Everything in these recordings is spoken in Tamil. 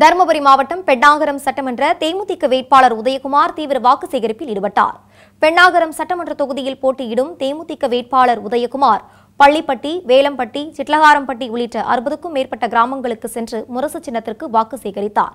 தருமபுரி மாவட்டம் பெண்ணாகரம் சட்டமன்ற தேமுதிக வேட்பாளர் உதயகுமார் தீவிர வாக்கு சேகரிப்பில் ஈடுபட்டார். பெண்ணாகரம் சட்டமன்ற தொகுதியில் போட்டியிடும் தேமுதிக வேட்பாளர் உதயகுமார் பள்ளிப்பட்டி வேலம்பட்டி சிட்லகாரம்பட்டி உள்ளிட்ட அறுபதுக்கும் மேற்பட்ட கிராமங்களுக்கு சென்று முரசு சின்னத்திற்கு வாக்கு சேகரித்தார்.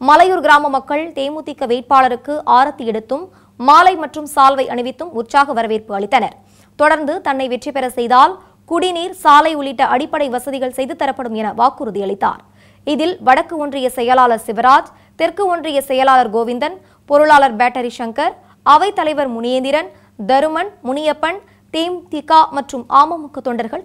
மலையூர் கிராம மக்கள் தேமுதிக வேட்பாளருக்கு ஆரத்தி எடுத்தும் மாலை மற்றும் சால்வை அணிவித்தும் உற்சாக வரவேற்பு அளித்தனர். தொடர்ந்து தன்னை வெற்றி பெற செய்தால் குடிநீர் சாலை உள்ளிட்ட அடிப்படை வசதிகள் செய்து தரப்படும் என வாக்குறுதியளித்தார் இதில் வடக்கு ஒன்றிய செயலாளர் சிவராஜ் தெற்கு ஒன்றிய செயலாளர் கோவிந்தன் பொருளாளர் பேட்டரி சங்கர் அவைத்தலைவர் முனியேந்திரன் தருமன் முனியப்பன் தேம்திகா மற்றும் அமமுக தொண்டர்கள்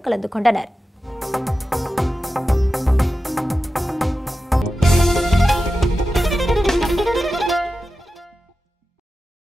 கலந்து கொண்டனர்.